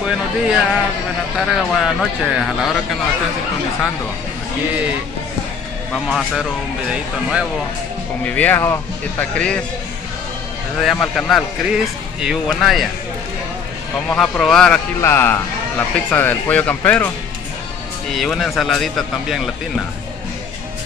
buenos días, buenas tardes, buenas noches, a la hora que nos estén sintonizando. Aquí vamos a hacer un videito nuevo con mi viejo, aquí está Chris, se llama el canal, Chris y Hugo Naya. Vamos a probar aquí la, la pizza del pollo campero y una ensaladita también latina.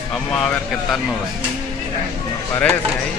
Vamos a ver qué tal nos, nos parece ahí.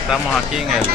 Estamos aquí en el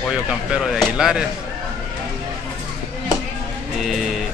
pollo campero de Aguilares. Y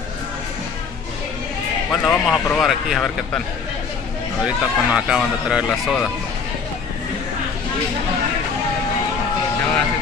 bueno, vamos a probar aquí a ver qué tal. Ahorita pues nos acaban de traer la soda. ¿Qué vas a hacer?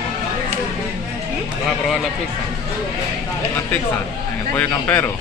¿Vas a probar la pizza? Una pizza en el pollo campero.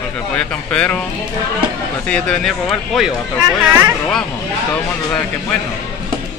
Porque el pollo campero, pues sí, es de venir a probar el pollo, pero el pollo lo probamos. Todo el mundo sabe que es bueno.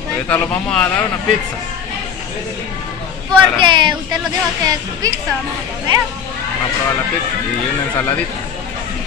Ahorita lo vamos a dar una pizza. Porque usted lo dijo que es pizza, vamos a comer. Vamos a probar la pizza y una ensaladita.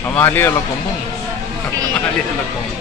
Vamos a salir de lo común. Vamos a salir de lo común.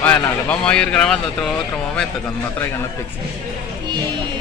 Bueno, lo vamos a ir grabando otro, otro momento cuando nos traigan la pizza. Ahí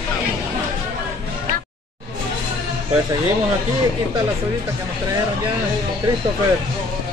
estamos. Pues seguimos aquí, aquí está la sudita que nos trajeron ya Christopher.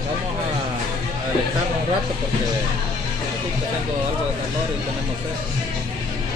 Vamos a, a delecharnos un rato porque aquí está haciendo algo de calor y tenemos sed.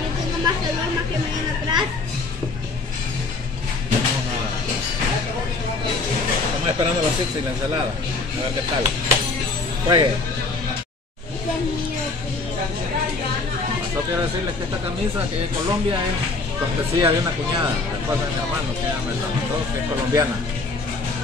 No tengo más calor más que me ven atrás. Estamos esperando la pizza y la ensalada. A ver qué tal. Juegue. Yo quiero decirles que esta camisa que es Colombia es cortesía de una cuñada, esposa de mi hermano, que que es colombiana.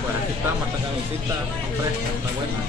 Pues aquí estamos, esta camisita fresca, está buena.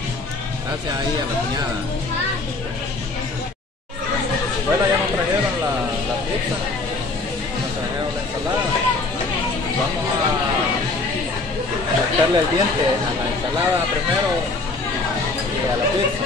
Gracias ahí a la cuñada. Bueno, ya nos trajeron la, la pizza, nos trajeron la ensalada. Vamos a meterle el diente a la ensalada primero y a la pizza.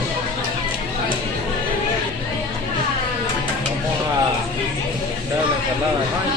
Vamos a echar la ensalada de maíz.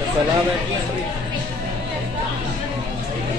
La ensalada es bien rica.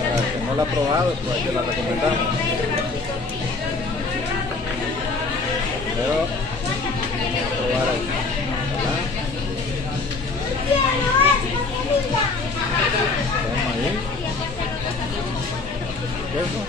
Para el que no la ha probado, pues yo la recomendamos. Pero Queso.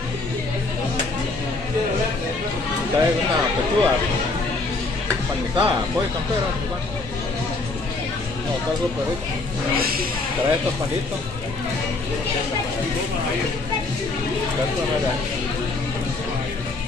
Trae una pechuga panizada, pollo campero. No, está súper. Trae estos palitos.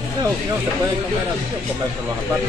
Esta opción se puede comer así o comérselos aparte.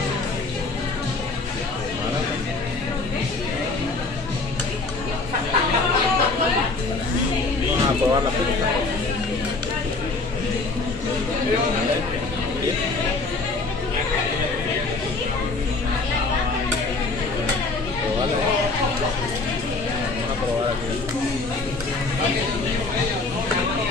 Vamos a probar la pizza.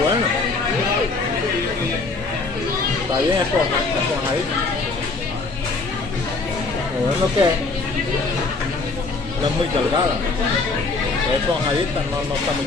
Bueno. Está bien esponja- esponjadita. Que es muy delgada. Es no, no está muy.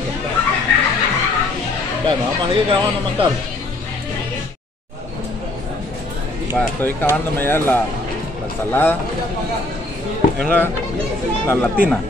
Bueno, vamos a seguir grabando más tarde. Estoy acabándome ya la, la ensalada. Es la, la latina.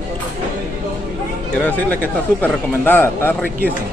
Quiero decirle que está súper recomendada, está riquísima.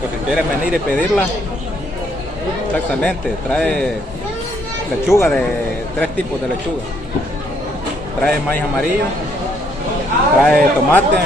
Pues si quieren venir y pedirla, está excelente. Trae lechuga de tres tipos de lechuga. Trae maíz amarillo, trae tomate,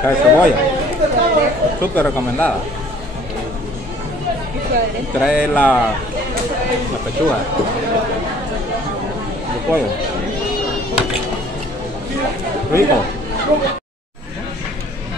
trae cebolla. Súper recomendada. Trae la, la pechuga de pollo. Rico.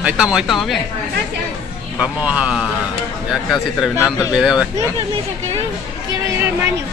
Ahí estamos, ahí estamos bien. Gracias. Vamos a ya casi terminando el video. de- quiero, quiero ir al baño.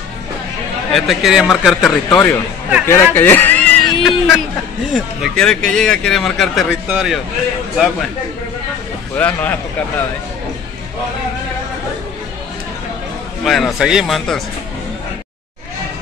Este quería marcar territorio. Le quiere que llegue. Le quiere que llegue, quiere marcar territorio. Va, pues. Pues ya no vas a tocar nada ahí. Bueno, seguimos entonces.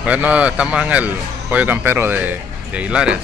Bueno, estamos en el pollo campero de, de Aguilares.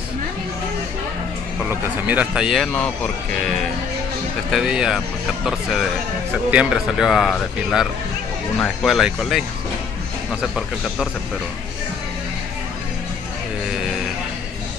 Por lo que se mira está lleno porque Este día, pues 14 de septiembre, salió a desfilar una escuela y colegio. No sé por qué el 14, pero eh,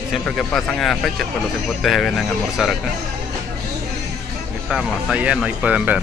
siempre que pasan esas fechas, pues los hipotes se vienen a almorzar acá. Aquí estamos, está lleno, ahí pueden ver.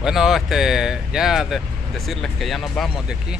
Bueno, este, ya de- decirles que ya nos vamos de aquí.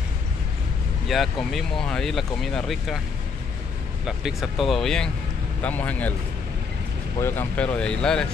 Ya comimos ahí la comida rica, las pizzas todo bien. Estamos en el pollo campero de Aguilares.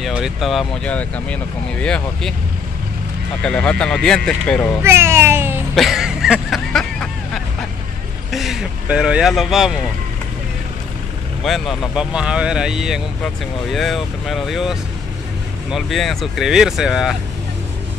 Y ahorita vamos ya de camino con mi viejo aquí. Aunque le faltan los dientes, pero pero ya los vamos. Bueno, nos vamos a ver ahí en un próximo video, primero Dios. No olviden suscribirse ¿verdad?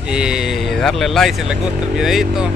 y darle like si les gusta el videito.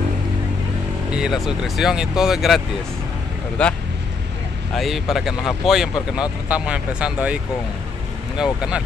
Y la suscripción y todo es gratis, ¿verdad? Ahí para que nos apoyen porque nosotros estamos empezando ahí con un nuevo canal.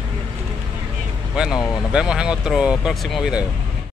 Bueno, nos vemos en otro próximo video.